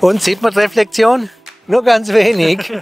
Und sieht man Reflexion? Nur ganz wenig.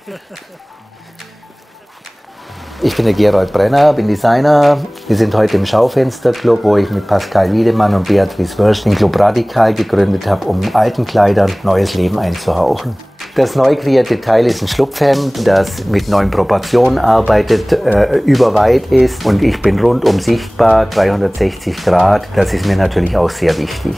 Ich bin der Gerold Brenner, bin Designer. Wir sind heute im Schaufensterclub, wo ich mit Pascal Wiedemann und Beatrice Wörsch den Club Radikal gegründet habe, um alten Kleidern neues Leben einzuhauchen. Das neu kreierte Teil ist ein Schlupfhemd, das mit neuen Proportionen arbeitet, äh, überweit ist und ich bin rundum sichtbar, 360 Grad. Das ist mir natürlich auch sehr wichtig.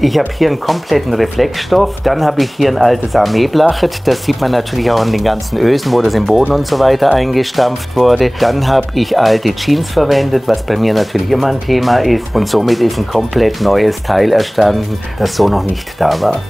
Ich habe hier einen kompletten Reflexstoff. Dann habe ich hier ein altes Armeeblachet. Das sieht man natürlich auch an den ganzen Ösen, wo das im Boden und so weiter eingestampft wurde. Dann habe ich alte Jeans verwendet, was bei mir natürlich immer ein Thema ist. Und somit ist ein komplett neues Teil erstanden, das so noch nicht da war.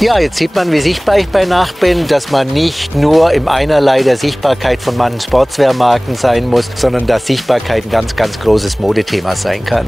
Ja, jetzt sieht man, wie sichtbar ich bei Nacht bin, dass man nicht nur im Einerlei der Sichtbarkeit von manchen Sportswehrmarken sein muss, sondern dass Sichtbarkeit ein ganz, ganz großes Modethema sein kann.